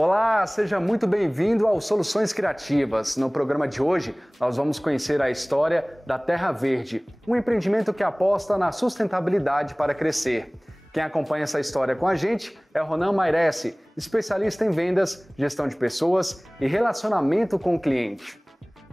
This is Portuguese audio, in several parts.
Olá, seja muito bem-vindo ao Soluções Criativas. No programa de hoje, nós vamos conhecer a história da Terra Verde, um empreendimento que aposta na sustentabilidade para crescer. Quem acompanha essa história com a gente é Ronan Mairesse, especialista em vendas, gestão de pessoas e relacionamento com o cliente.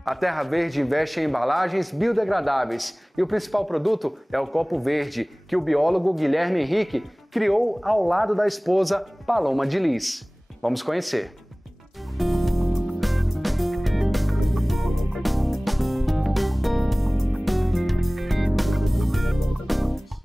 A Terra Verde investe em embalagens biodegradáveis e o principal produto é o copo verde, que o biólogo Guilherme Henrique criou ao lado da esposa Paloma de Lis. Vamos conhecer.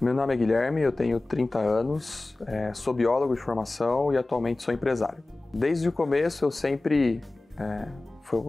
Meu nome é Guilherme, eu tenho 30 anos, é, sou biólogo de formação e atualmente sou empresário. Desde o começo eu sempre. É, foi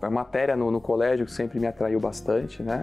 a matéria no, no, colégio que sempre me atraiu bastante, né?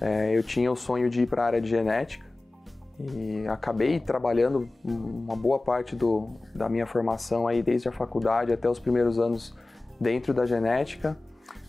É, eu tinha o sonho de ir para a área de genética e acabei trabalhando uma boa parte do, da minha formação aí desde a faculdade até os primeiros anos dentro da genética,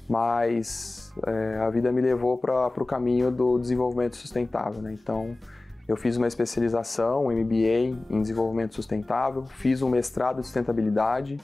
mas é, a vida me levou para o caminho do desenvolvimento sustentável, né? Então eu fiz uma especialização, um MBA em desenvolvimento sustentável, fiz um mestrado em sustentabilidade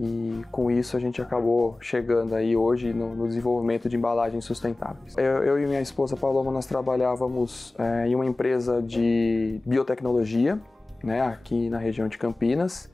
e com isso a gente acabou chegando aí hoje no, no desenvolvimento de embalagens sustentáveis. Eu, eu, e minha esposa Paloma nós trabalhávamos é, em uma empresa de biotecnologia, né, aqui na região de Campinas,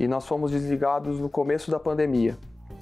e nós fomos desligados no começo da pandemia.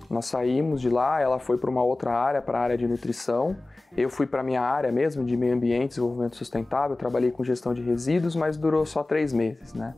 Nós saímos de lá, ela foi para uma outra área, para a área de nutrição. Eu fui para minha área mesmo, de meio ambiente, desenvolvimento sustentável. Trabalhei com gestão de resíduos, mas durou só três meses, né?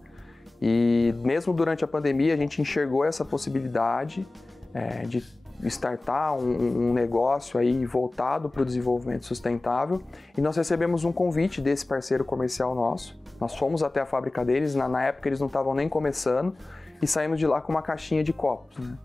E mesmo durante a pandemia, a gente enxergou essa possibilidade é, de startar um, um, negócio aí voltado para o desenvolvimento sustentável e nós recebemos um convite desse parceiro comercial nosso. Nós fomos até a fábrica deles, na, na época eles não estavam nem começando e saímos de lá com uma caixinha de copos. Né?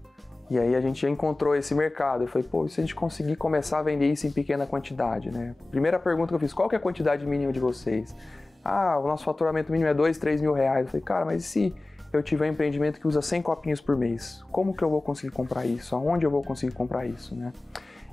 E aí a gente encontrou esse mercado. Eu falei, pô, e se a gente conseguir começar a vender isso em pequena quantidade, né? Primeira pergunta que eu fiz, qual que é a quantidade mínima de vocês? Ah, o nosso faturamento mínimo é 2, 3 mil reais. Eu falei, cara, mas e se eu tiver um empreendimento que usa 100 copinhos por mês? Como que eu vou conseguir comprar isso? Aonde eu vou conseguir comprar isso, né?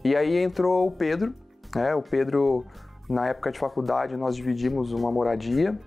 E aí entrou o Pedro, né? O Pedro, na época de faculdade, nós dividimos uma moradia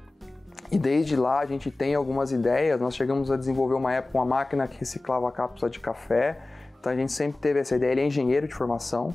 e desde lá a gente tem algumas ideias. Nós chegamos a desenvolver uma época uma máquina que reciclava cápsula de café. Então a gente sempre teve essa ideia. Ele é engenheiro de formação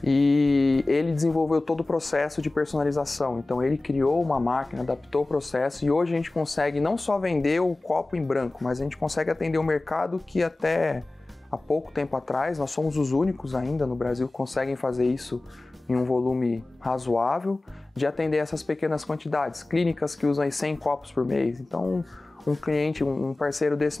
e ele desenvolveu todo o processo de personalização. Então ele criou uma máquina, adaptou o processo e hoje a gente consegue não só vender o copo em branco, mas a gente consegue atender um mercado que até há pouco tempo atrás nós somos os únicos ainda no Brasil que conseguem fazer isso em um volume razoável de atender essas pequenas quantidades. Clínicas que usam 100 copos por mês. Então, um cliente, um parceiro desse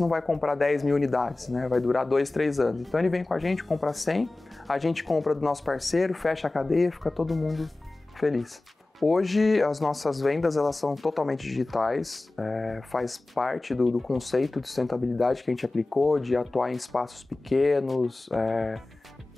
não vai comprar 10 mil unidades, né? vai durar 2, 3 anos. Então, ele vem com a gente, compra 100, a gente compra do nosso parceiro, fecha a cadeia, fica todo mundo feliz. Hoje as nossas vendas elas são totalmente digitais, é, faz parte do, do, conceito de sustentabilidade que a gente aplicou, de atuar em espaços pequenos, é,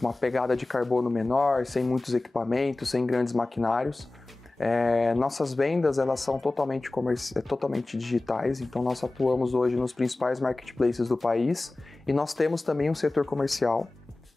uma pegada de carbono menor, sem muitos equipamentos, sem grandes maquinários. É, nossas vendas elas são totalmente, é, totalmente digitais, então nós atuamos hoje nos principais marketplaces do país e nós temos também um setor comercial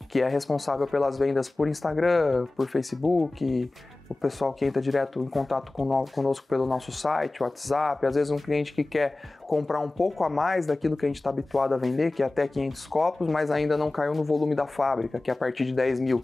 que é responsável pelas vendas por Instagram, por Facebook, o pessoal que entra direto em contato conosco pelo nosso site, WhatsApp, às vezes um cliente que quer comprar um pouco a mais daquilo que a gente está habituado a vender, que é até 500 copos, mas ainda não caiu no volume da fábrica, que é a partir de 10 mil.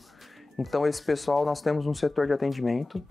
Então, esse pessoal, nós temos um setor de atendimento,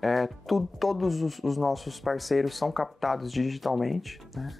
é, tu, todos os, os, nossos parceiros são captados digitalmente, né?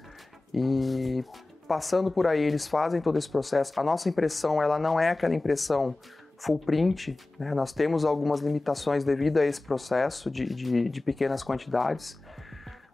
e passando por aí, eles fazem todo esse processo. A nossa impressão, ela não é aquela impressão full print, né? nós temos algumas limitações devido a esse processo de, de, de pequenas quantidades,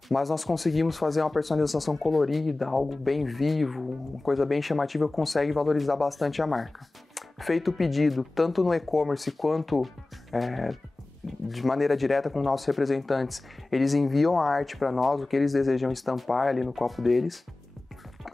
mas nós conseguimos fazer uma personalização colorida, algo bem vivo, uma coisa bem chamativa consegue valorizar bastante a marca. Feito o pedido, tanto no e-commerce quanto é, de maneira direta com nossos representantes, eles enviam a arte para nós, o que eles desejam estampar ali no copo deles.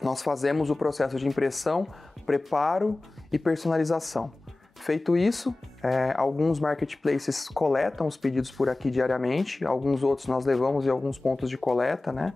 Nós fazemos o processo de impressão, preparo e personalização. Feito isso, é, alguns marketplaces coletam os pedidos por aqui diariamente, alguns outros nós levamos em alguns pontos de coleta, né?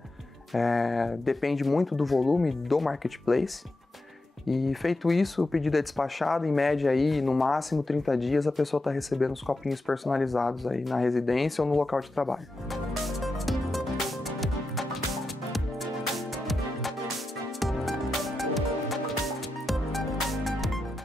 É, depende muito do volume do marketplace. E feito isso, o pedido é despachado, em média aí, no máximo 30 dias, a pessoa está recebendo os copinhos personalizados aí na residência ou no local de trabalho.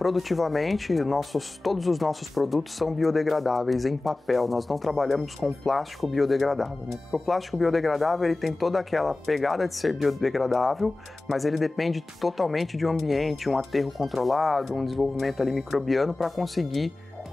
Produtivamente, nossos, todos os nossos produtos são biodegradáveis em papel. Nós não trabalhamos com plástico biodegradável, né? Porque o plástico biodegradável ele tem toda aquela pegada de ser biodegradável, mas ele depende totalmente de um ambiente, um aterro controlado, um desenvolvimento ali microbiano para conseguir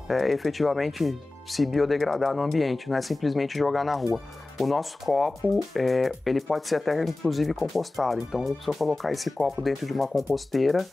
é, efetivamente se biodegradar no ambiente. Não é simplesmente jogar na rua. O nosso copo, é, ele pode ser até inclusive compostado. Então, se eu colocar esse copo dentro de uma composteira,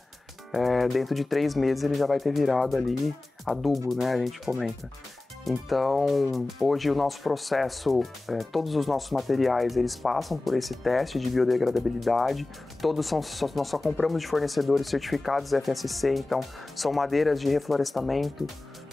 é, dentro de três meses ele já vai ter virado ali adubo, né? A gente comenta. Então, hoje o nosso processo, é, todos os nossos materiais, eles passam por esse teste de biodegradabilidade. Todos são, só, nós só compramos de fornecedores certificados FSC, então são madeiras de reflorestamento.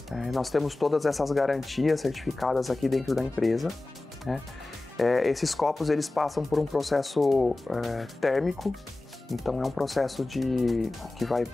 É, nós temos todas essas garantias certificadas aqui dentro da empresa. Né? É, esses copos eles passam por um processo é, térmico então é um processo de que vai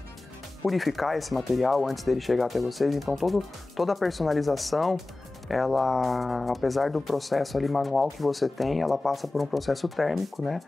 purificar esse material antes dele chegar até vocês. Então todo, toda a personalização, ela, apesar do processo ali manual que você tem, ela passa por um processo térmico, né?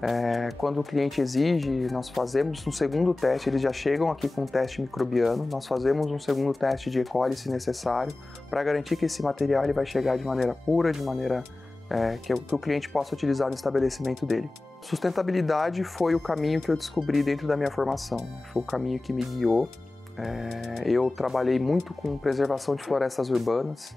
É, quando o cliente exige, nós fazemos um segundo teste, eles já chegam aqui com um teste microbiano, nós fazemos um segundo teste de E. coli se necessário, para garantir que esse material ele vai chegar de maneira pura, de maneira é, que, que o cliente possa utilizar no estabelecimento dele. Sustentabilidade foi o caminho que eu descobri dentro da minha formação, foi o caminho que me guiou. É, eu trabalhei muito com preservação de florestas urbanas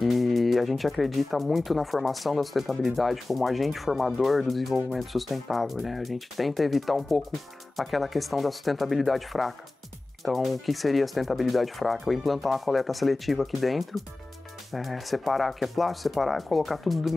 e a gente acredita muito na formação da sustentabilidade como agente formador do desenvolvimento sustentável. Né? A gente tenta evitar um pouco aquela questão da sustentabilidade fraca. Então, o que seria a sustentabilidade fraca? Eu implantar uma coleta seletiva aqui dentro é, separar o que é plástico, separar, colocar tudo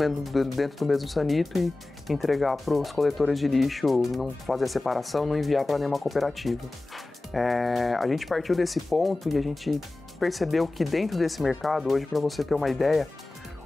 dentro do mesmo sanito e entregar para os coletores de lixo, não fazer a separação, não enviar para nenhuma cooperativa. É, a gente partiu desse ponto e a gente percebeu que dentro desse mercado, hoje para você ter uma ideia,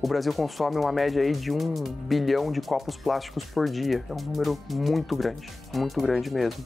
o Brasil consome uma média aí de um bilhão de copos plásticos por dia. É um número muito grande, muito grande mesmo.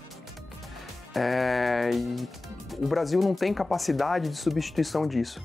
É, o Brasil não tem capacidade de substituição disso.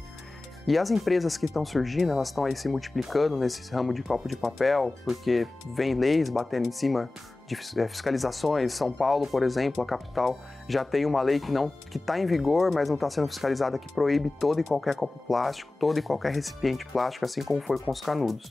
E as empresas que estão surgindo, elas estão aí se multiplicando nesse ramo de copo de papel, porque vem leis batendo em cima de é, fiscalizações. São Paulo, por exemplo, a capital, já tem uma lei que não que está em vigor, mas não está sendo fiscalizada, que proíbe todo e qualquer copo plástico, todo e qualquer recipiente plástico, assim como foi com os canudos.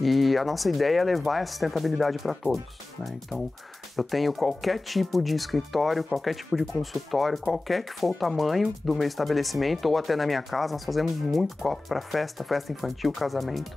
E a nossa ideia é levar a sustentabilidade para todos. Né? Então, eu tenho qualquer tipo de escritório, qualquer tipo de consultório, qualquer que for o tamanho do meu estabelecimento ou até na minha casa, nós fazemos muito copo para festa, festa infantil, casamento.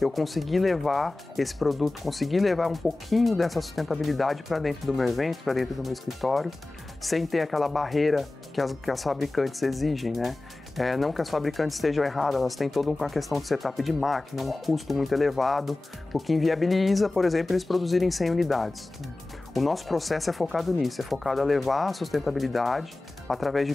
Eu consegui levar esse produto, consegui levar um pouquinho dessa sustentabilidade para dentro do meu evento, para dentro do meu escritório, sem ter aquela barreira que as, que as fabricantes exigem, né? É, não que as fabricantes estejam erradas, elas têm toda uma questão de setup de máquina, um custo muito elevado, o que inviabiliza, por exemplo, eles produzirem 100 unidades. Né? O nosso processo é focado nisso, é focado a levar a sustentabilidade através de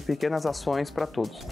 pequenas ações para todos.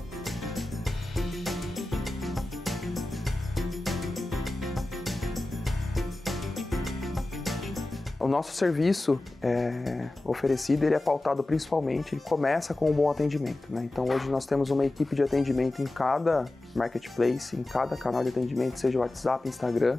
O nosso serviço é, oferecido ele é pautado principalmente, ele começa com um bom atendimento. Né? Então hoje nós temos uma equipe de atendimento em cada marketplace, em cada canal de atendimento, seja WhatsApp, Instagram,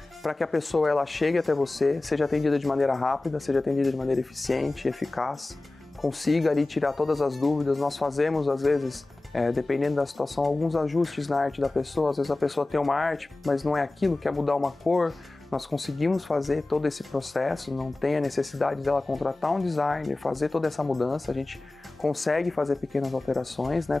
para que a pessoa ela chegue até você, seja atendida de maneira rápida, seja atendida de maneira eficiente, eficaz, consiga ali tirar todas as dúvidas. Nós fazemos às vezes, é, dependendo da situação, alguns ajustes na arte da pessoa. Às vezes a pessoa tem uma arte, mas não é aquilo, quer mudar uma cor. Nós conseguimos fazer todo esse processo, não tem a necessidade dela contratar um designer, fazer toda essa mudança. A gente consegue fazer pequenas alterações, né?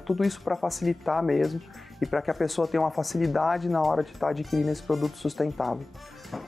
Tudo isso para facilitar mesmo e para que a pessoa tenha uma facilidade na hora de estar tá adquirindo esse produto sustentável.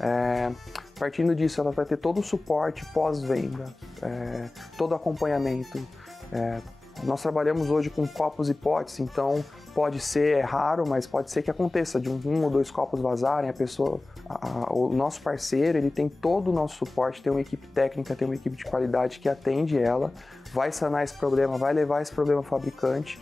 É, partindo disso, ela vai ter todo o suporte pós-venda, é, todo o acompanhamento. É, nós trabalhamos hoje com copos e potes, então pode ser é raro, mas pode ser que aconteça de um, um ou dois copos vazarem, a pessoa, a, o nosso parceiro, ele tem todo o nosso suporte, tem uma equipe técnica, tem uma equipe de qualidade que atende ela, vai sanar esse problema, vai levar esse problema ao fabricante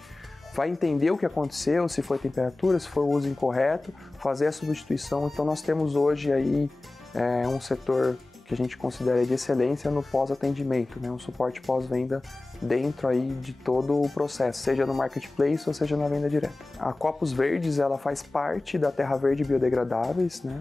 vai entender o que aconteceu, se foi temperatura, se foi o uso incorreto, fazer a substituição. Então nós temos hoje aí é, um setor que a gente considera de excelência no pós-atendimento, né? um suporte pós-venda dentro aí de todo o processo, seja no marketplace ou seja na venda direta. A Copos Verdes ela faz parte da Terra Verde Biodegradáveis, né?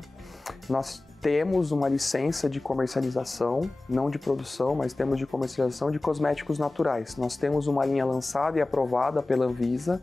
Nós temos uma licença de comercialização, não de produção, mas temos de comercialização de cosméticos naturais. Nós temos uma linha lançada e aprovada pela Anvisa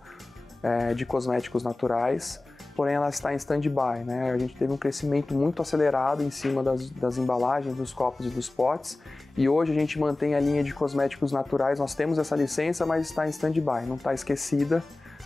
é, de cosméticos naturais, porém ela está em stand-by. Né? A gente teve um crescimento muito acelerado em cima das, das embalagens, dos copos e dos potes, e hoje a gente mantém a linha de cosméticos naturais. Nós temos essa licença, mas está em stand-by, não está esquecida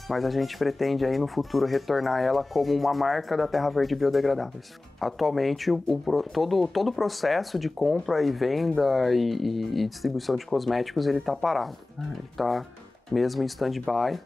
mas a gente pretende aí no futuro retornar ela como uma marca da Terra Verde Biodegradáveis. Atualmente, o, o todo, todo o processo de compra e venda e, e, e distribuição de cosméticos ele está parado, né? ele está mesmo em stand-by.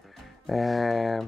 É,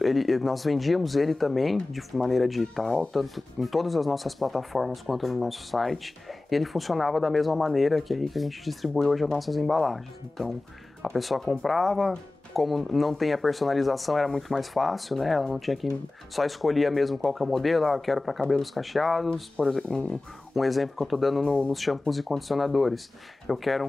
ele, nós vendíamos ele também de maneira digital, tanto em todas as nossas plataformas quanto no nosso site, ele funcionava da mesma maneira que, aí que a gente distribui hoje as nossas embalagens. Então, a pessoa comprava, como não tem a personalização, era muito mais fácil, né? Ela não tinha que só escolhia mesmo qual que é o modelo, ah, eu quero para cabelos cacheados, por exemplo, um, um, exemplo que eu estou dando no, nos shampoos e condicionadores. Eu quero um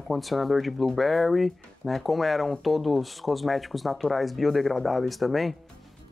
condicionador de blueberry, né? Como eram todos cosméticos naturais biodegradáveis também,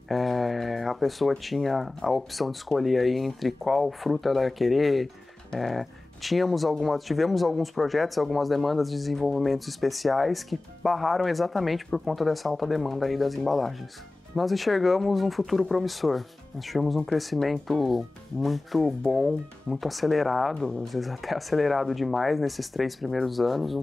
é, a pessoa tinha a opção de escolher aí entre qual fruta ela ia querer. É, tínhamos algumas, tivemos alguns projetos, algumas demandas de desenvolvimentos especiais que barraram exatamente por conta dessa alta demanda aí das embalagens. Nós enxergamos um futuro promissor. Nós tivemos um crescimento muito bom, muito acelerado, às vezes até acelerado demais nesses três primeiros anos, um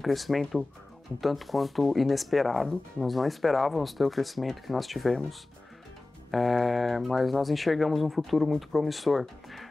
crescimento um tanto quanto inesperado. Nós não esperávamos ter o crescimento que nós tivemos, é, mas nós enxergamos um futuro muito promissor.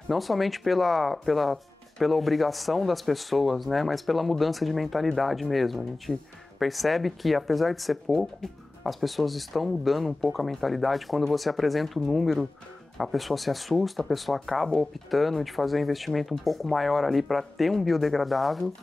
Não somente pela, pela pela obrigação das pessoas, né, mas pela mudança de mentalidade mesmo. A gente percebe que, apesar de ser pouco, as pessoas estão mudando um pouco a mentalidade. Quando você apresenta o número, a pessoa se assusta, a pessoa acaba optando de fazer um investimento um pouco maior ali para ter um biodegradável.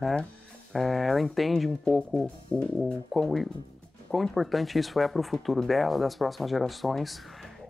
Né? É, ela entende um pouco o, o o quão importante isso é para o futuro dela, das próximas gerações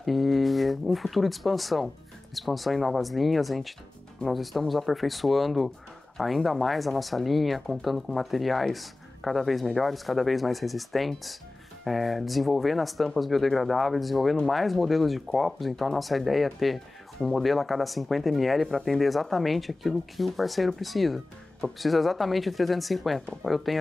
e um futuro de expansão. Expansão em novas linhas, a gente nós estamos aperfeiçoando ainda mais a nossa linha, contando com materiais cada vez melhores, cada vez mais resistentes, é, desenvolvendo as tampas biodegradáveis, desenvolvendo mais modelos de copos. Então, a nossa ideia é ter um modelo a cada 50 ml para atender exatamente aquilo que o parceiro precisa. Eu preciso exatamente de 350, Opa, eu tenho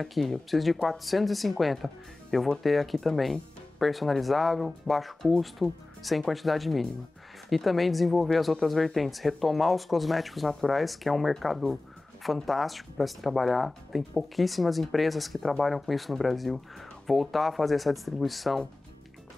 aqui. Eu preciso de 450, eu vou ter aqui também personalizável, baixo custo, sem quantidade mínima e também desenvolver as outras vertentes, retomar os cosméticos naturais, que é um mercado fantástico para se trabalhar. Tem pouquíssimas empresas que trabalham com isso no Brasil. Voltar a fazer essa distribuição,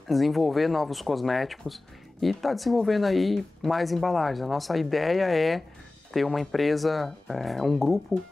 desenvolver novos cosméticos e estar tá desenvolvendo aí mais embalagens. A nossa ideia é ter uma empresa, é, um grupo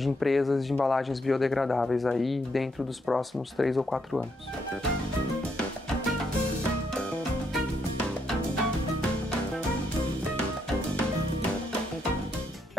de empresas de embalagens biodegradáveis aí dentro dos próximos três ou quatro anos.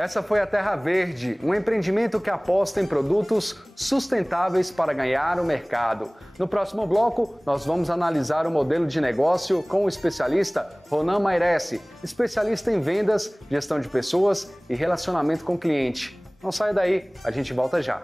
Essa foi a Terra Verde, um empreendimento que aposta em produtos sustentáveis para ganhar o mercado. No próximo bloco, nós vamos analisar o modelo de negócio com o especialista Ronan Mairesse, especialista em vendas, gestão de pessoas e relacionamento com o cliente. Não saia daí, a gente volta já.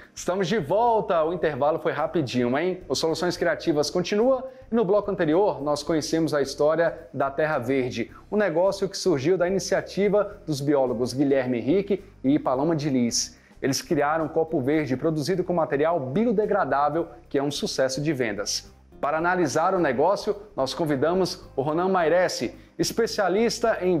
Estamos de volta, o intervalo foi rapidinho, hein? O Soluções Criativas continua e no bloco anterior nós conhecemos a história da Terra Verde, um negócio que surgiu da iniciativa dos biólogos Guilherme Henrique e Paloma de Lis. Eles criaram um copo verde produzido com material biodegradável, que é um sucesso de vendas. Para analisar o negócio, nós convidamos o Ronan Mairesse, especialista em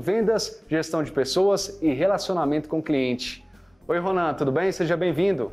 vendas, gestão de pessoas e relacionamento com o cliente. Oi, Ronan, tudo bem? Seja bem-vindo.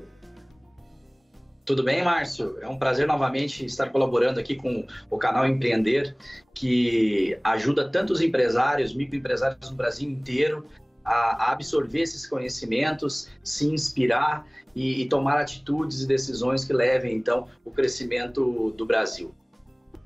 Tudo bem, Márcio? É um prazer novamente estar colaborando aqui com o canal Empreender, que ajuda tantos empresários, microempresários no Brasil inteiro a, absorver esses conhecimentos, se inspirar e, e tomar atitudes e decisões que levem, então, o crescimento do Brasil.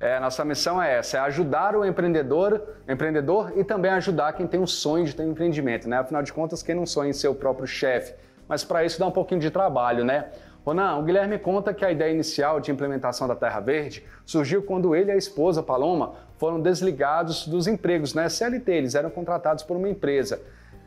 É, nossa missão é essa, é ajudar o empreendedor, empreendedor e também ajudar quem tem um sonho de ter um empreendimento, né? Afinal de contas, quem não sonha em ser o próprio chefe? Mas para isso dá um pouquinho de trabalho, né? Ronan, o Guilherme conta que a ideia inicial de implementação da Terra Verde surgiu quando ele e a esposa, Paloma, foram desligados dos empregos na né? SLT, eles eram contratados por uma empresa.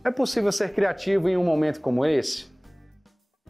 É possível ser criativo em um momento como esse?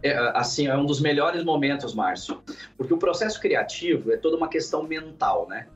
É, assim, é um dos melhores momentos, Márcio, porque o processo criativo é toda uma questão mental, né?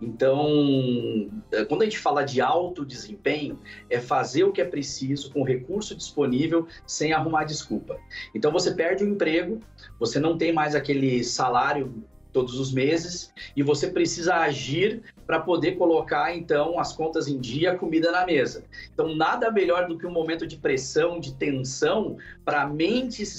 Então, é, quando a gente fala de alto desempenho, é fazer o que é preciso com o recurso disponível sem arrumar desculpa. Então, você perde o emprego, você não tem mais aquele salário todos os meses e você precisa agir para poder colocar então as contas em dia, a comida na mesa. Então nada melhor do que um momento de pressão, de tensão para a mente se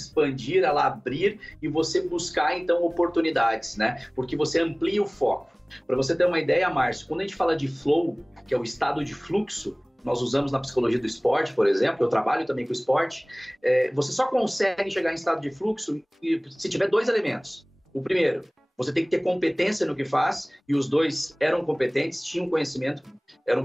expandir, ela abrir e você buscar então oportunidades, né? Porque você amplia o foco. Para você ter uma ideia, Márcio, quando a gente fala de flow, que é o estado de fluxo, nós usamos na psicologia do esporte, por exemplo, eu trabalho também com esporte, é, você só consegue chegar em estado de fluxo se tiver dois elementos. O primeiro, você tem que ter competência no que faz, e os dois eram competentes, tinham conhecimento, eram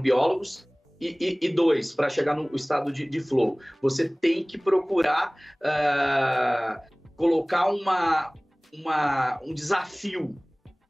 biólogos. E, e, e dois, para chegar no estado de, de, flow, você tem que procurar uh, colocar uma, uma, um desafio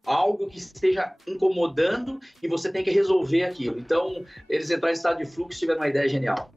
algo que esteja incomodando e você tem que resolver aquilo. Então, eles entraram em estado de fluxo e tiveram uma ideia genial.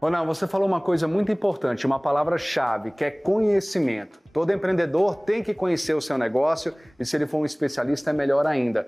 Ronan, você falou uma coisa muito importante, uma palavra-chave, que é conhecimento. Todo empreendedor tem que conhecer o seu negócio e se ele for um especialista é melhor ainda.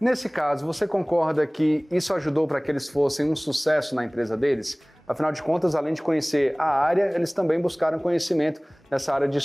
Nesse caso, você concorda que isso ajudou para que eles fossem um sucesso na empresa deles? Afinal de contas, além de conhecer a área, eles também buscaram conhecimento nessa área de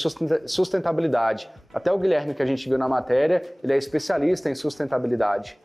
sustentabilidade. Até o Guilherme, que a gente viu na matéria, ele é especialista em sustentabilidade.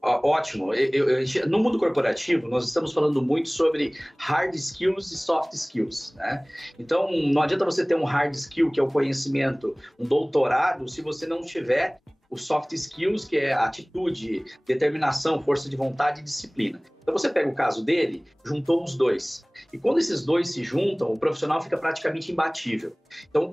Ótimo. Eu, eu, no mundo corporativo, nós estamos falando muito sobre hard skills e soft skills. Né? Então, não adianta você ter um hard skill, que é o conhecimento, um doutorado, se você não tiver os soft skills, que é atitude, determinação, força de vontade e disciplina. Então você pega o caso dele, juntou os dois. E quando esses dois se juntam, o profissional fica praticamente imbatível. Então o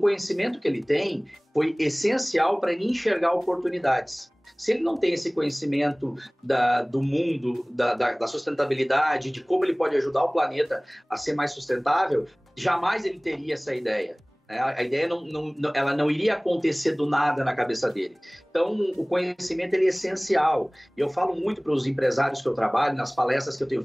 conhecimento que ele tem foi essencial para ele enxergar oportunidades. Se ele não tem esse conhecimento da, do mundo, da, da, da, sustentabilidade, de como ele pode ajudar o planeta a ser mais sustentável, jamais ele teria essa ideia. Né? A ideia não, não, ela não iria acontecer do nada na cabeça dele. Então, o conhecimento ele é essencial. E eu falo muito para os empresários que eu trabalho, nas palestras que eu tenho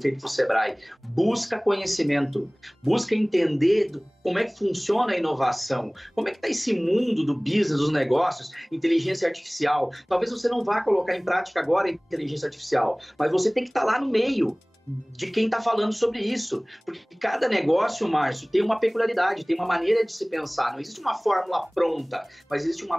feito para o Sebrae: busca conhecimento, busca entender como é que funciona a inovação, como é que está esse mundo do business, dos negócios, inteligência artificial. Talvez você não vá colocar em prática agora a inteligência artificial, mas você tem que estar tá lá no meio de quem está falando sobre isso. Porque cada negócio, Márcio, tem uma peculiaridade, tem uma maneira de se pensar. Não existe uma fórmula pronta, mas existe uma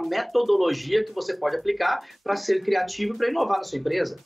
metodologia que você pode aplicar para ser criativo e para inovar na sua empresa.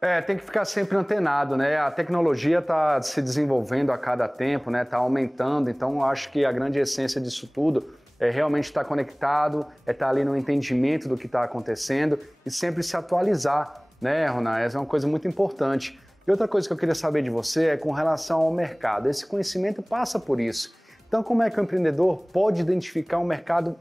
É, tem que ficar sempre antenado, né? A tecnologia está se desenvolvendo a cada tempo, né? Está aumentando, então acho que a grande essência disso tudo é realmente estar conectado, é estar ali no entendimento do que está acontecendo e sempre se atualizar, né, Ronan? Essa é uma coisa muito importante. E outra coisa que eu queria saber de você é com relação ao mercado. Esse conhecimento passa por isso. Então, como é que o empreendedor pode identificar um mercado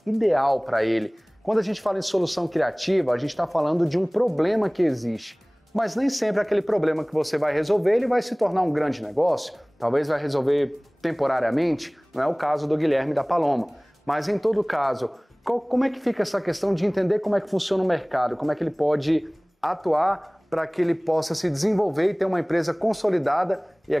ideal para ele? Quando a gente fala em solução criativa, a gente está falando de um problema que existe. Mas nem sempre aquele problema que você vai resolver ele vai se tornar um grande negócio. Talvez vai resolver temporariamente. Não é o caso do Guilherme da Paloma. Mas em todo caso, como é que fica essa questão de entender como é que funciona o mercado? Como é que ele pode atuar para que ele possa se desenvolver e ter uma empresa consolidada e, é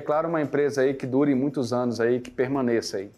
claro, uma empresa aí que dure muitos anos aí, que permaneça aí.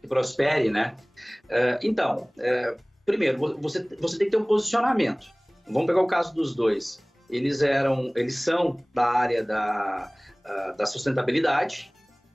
Que prospere, né? Uh, então, uh, primeiro, você, você tem que ter um posicionamento. Vamos pegar o caso dos dois. Eles eram, eles são da área da, uh, da sustentabilidade,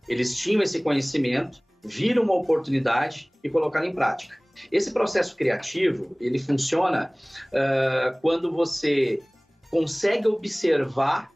eles tinham esse conhecimento, viram uma oportunidade e colocaram em prática. Esse processo criativo, ele funciona uh, quando você consegue observar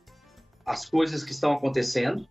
as coisas que estão acontecendo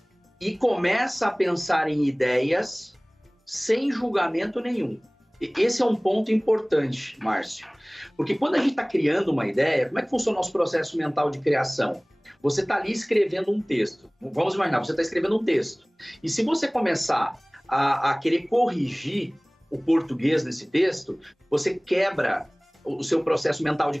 e começa a pensar em ideias sem julgamento nenhum. Esse é um ponto importante, Márcio. Porque quando a gente está criando uma ideia, como é que funciona o nosso processo mental de criação? Você está ali escrevendo um texto. Vamos imaginar, você está escrevendo um texto. E se você começar a, a querer corrigir o português nesse texto, você quebra o seu processo mental de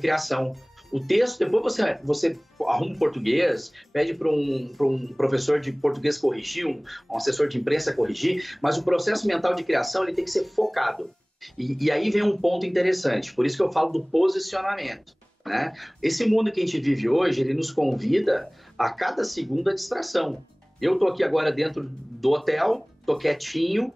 criação O texto, depois você, você arruma um português, pede para um, um professor de português corrigir, um, um, assessor de imprensa corrigir, mas o processo mental de criação ele tem que ser focado. E, e aí vem um ponto interessante, por isso que eu falo do posicionamento. Né? Esse mundo que a gente vive hoje, ele nos convida a cada segunda distração. Eu estou aqui agora dentro do hotel, estou quietinho,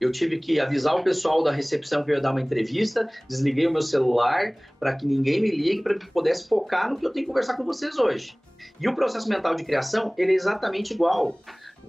eu tive que avisar o pessoal da recepção que eu ia dar uma entrevista, desliguei o meu celular para que ninguém me ligue, para que pudesse focar no que eu tenho que conversar com vocês hoje. E o processo mental de criação, ele é exatamente igual.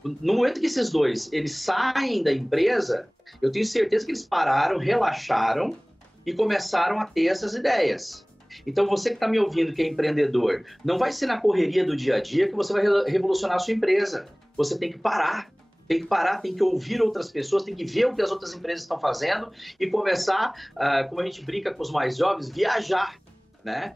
No momento que esses dois, eles saem da empresa, eu tenho certeza que eles pararam, relaxaram e começaram a ter essas ideias. Então, você que está me ouvindo, que é empreendedor, não vai ser na correria do dia a dia que você vai revolucionar a sua empresa. Você tem que parar tem que parar, tem que ouvir outras pessoas, tem que ver o que as outras empresas estão fazendo e começar, uh, como a gente brinca com os mais jovens, viajar. Né?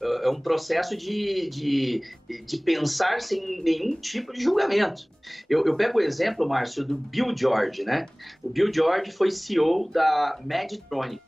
É um processo de, de, de pensar sem nenhum tipo de julgamento. Eu, eu pego o exemplo, Márcio, do Bill George. Né? O Bill George foi CEO da Medtronic.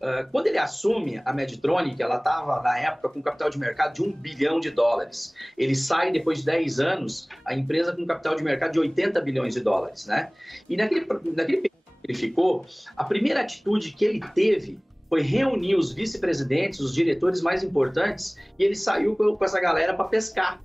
Ah, quando ele assume a Medtronic, ela estava na época com capital de mercado de um bilhão de dólares. Ele sai depois de 10 anos, a empresa com capital de mercado de 80 bilhões de dólares, né? E naquele, naquele período que ele ficou, a primeira atitude que ele teve foi reunir os vice-presidentes, os diretores mais importantes, e ele saiu com essa galera para pescar.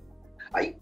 Aí,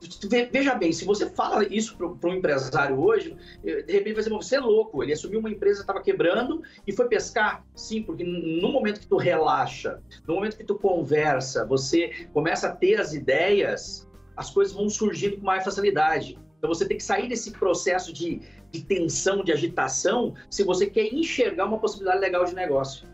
veja bem, se você fala isso para um empresário hoje, eh, de repente vai dizer, você é louco, ele assumiu uma empresa estava quebrando e foi pescar. Sim, porque no momento que tu relaxa, no momento que tu conversa, você começa a ter as ideias, as coisas vão surgindo com mais facilidade. Então você tem que sair desse processo de, de tensão, de agitação, se você quer enxergar uma possibilidade legal de negócio.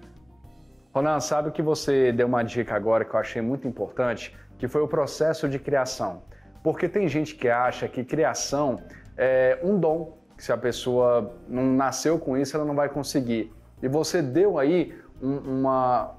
Ronan, sabe que você deu uma dica agora que eu achei muito importante, que foi o processo de criação. Porque tem gente que acha que criação é um dom, que se a pessoa não nasceu com isso, ela não vai conseguir. E você deu aí um, uma,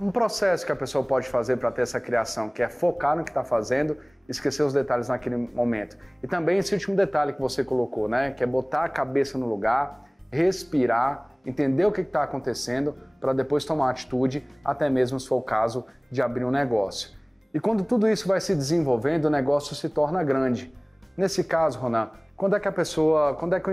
um processo que a pessoa pode fazer para ter essa criação, que é focar no que está fazendo, esquecer os detalhes naquele momento. E também esse último detalhe que você colocou, né? Que é botar a cabeça no lugar, respirar, entender o que está acontecendo, para depois tomar atitude, até mesmo se for o caso de abrir um negócio. E quando tudo isso vai se desenvolvendo, o negócio se torna grande. Nesse caso, Ronan, quando é que a pessoa, quando é que o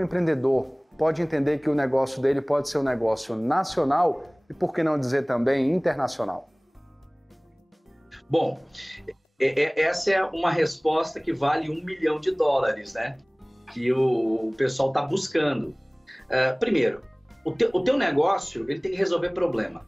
empreendedor pode entender que o negócio dele pode ser um negócio nacional e por que não dizer também internacional? Bom, essa é uma resposta que vale um milhão de dólares, né? Que o pessoal está buscando. Uh, primeiro, o, te, o teu negócio ele tem que resolver problema.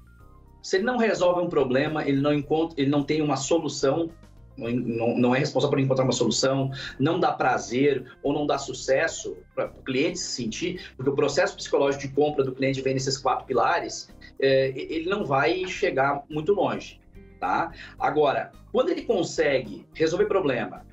Se ele não resolve um problema, ele não encontra, ele não tem uma solução, não, não é responsável por encontrar uma solução, não dá prazer ou não dá sucesso para o cliente se sentir, porque o processo psicológico de compra do cliente vem nesses quatro pilares, é, ele não vai chegar muito longe. Tá? Agora, quando ele consegue resolver problema,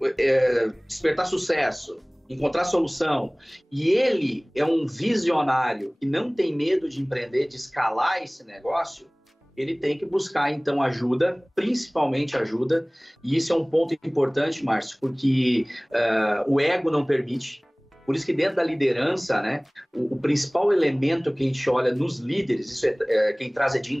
é, despertar sucesso, encontrar solução, e ele é um visionário que não tem medo de empreender, de escalar esse negócio, ele tem que buscar então ajuda, principalmente ajuda, e isso é um ponto importante, Márcio, porque uh, o ego não permite. Por isso que dentro da liderança, né, o, o principal elemento que a gente olha nos líderes, isso é, é quem traz é Jim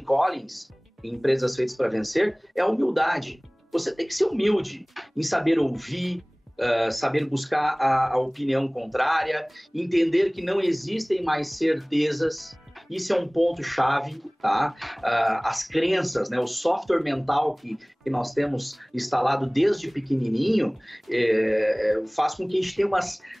Collins, em Empresas Feitas para Vencer, é a humildade. Você tem que ser humilde em saber ouvir, uh, saber buscar a, a opinião contrária, entender que não existem mais certezas, isso é um ponto chave, tá? Uh, as crenças, né? O software mental que, que nós temos instalado desde pequenininho é, faz com que a gente tenha umas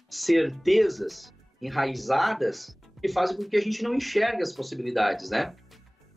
certezas enraizadas que fazem com que a gente não enxergue as possibilidades, né?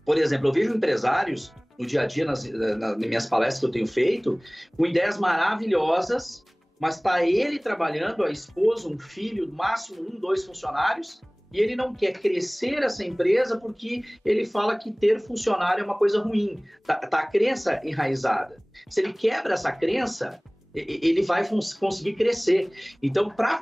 Por exemplo, eu vejo empresários no dia a dia, nas, nas minhas palestras que eu tenho feito, com ideias maravilhosas mas está ele trabalhando, a esposa, um filho, máximo um, dois funcionários, e ele não quer crescer essa empresa porque ele fala que ter funcionário é uma coisa ruim. Tá, tá a crença enraizada. Se ele quebra essa crença, ele vai conseguir crescer. Então, para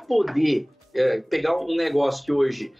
poder é, pegar um negócio que hoje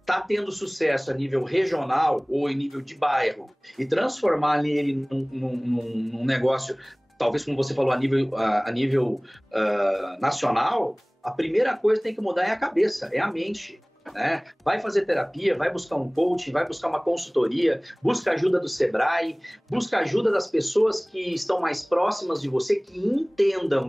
está tendo sucesso a nível regional ou em nível de bairro e transformar ele num, num, num negócio talvez como você falou, a nível, a, a nível uh, nacional, a primeira coisa que tem que mudar é a cabeça, é a mente. Né? Vai fazer terapia, vai buscar um coaching, vai buscar uma consultoria, busca ajuda do Sebrae, busca ajuda das pessoas que estão mais próximas de você, que entendam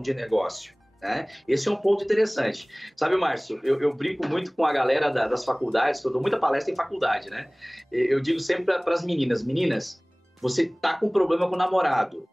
de negócio. Né? Esse é um ponto interessante. Sabe, Márcio, eu, eu brinco muito com a galera da, das faculdades, que eu dou muita palestra em faculdade, né? Eu digo sempre para as meninas, meninas, você tá com problema com o namorado,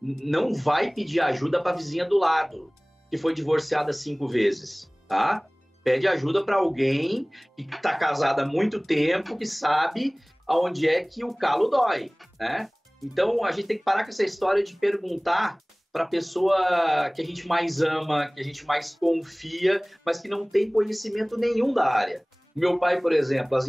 não vai pedir ajuda para a vizinha do lado, que foi divorciada cinco vezes, tá? Pede ajuda para alguém que está casado há muito tempo, que sabe aonde é que o calo dói, né? Então a gente tem que parar com essa história de perguntar para a pessoa que a gente mais ama, que a gente mais confia, mas que não tem conhecimento nenhum da área. Meu pai, por exemplo, as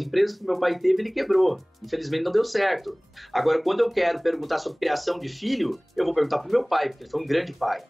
empresas que meu pai teve, ele quebrou. Infelizmente não deu certo. Agora, quando eu quero perguntar sobre criação de filho, eu vou perguntar para o meu pai, porque ele foi um grande pai.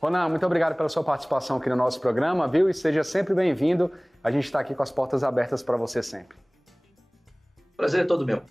Ronan, muito obrigado pela sua participação aqui no nosso programa, viu? E seja sempre bem-vindo. A gente está aqui com as portas abertas para você sempre. Prazer é todo meu.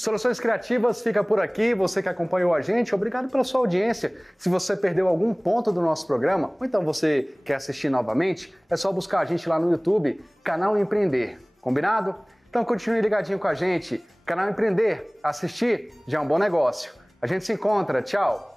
Soluções Criativas fica por aqui. Você que acompanhou a gente, obrigado pela sua audiência. Se você perdeu algum ponto do nosso programa, ou então você quer assistir novamente, é só buscar a gente lá no YouTube, Canal Empreender. Combinado? Então continue ligadinho com a gente. Canal Empreender, assistir já é um bom negócio. A gente se encontra. Tchau!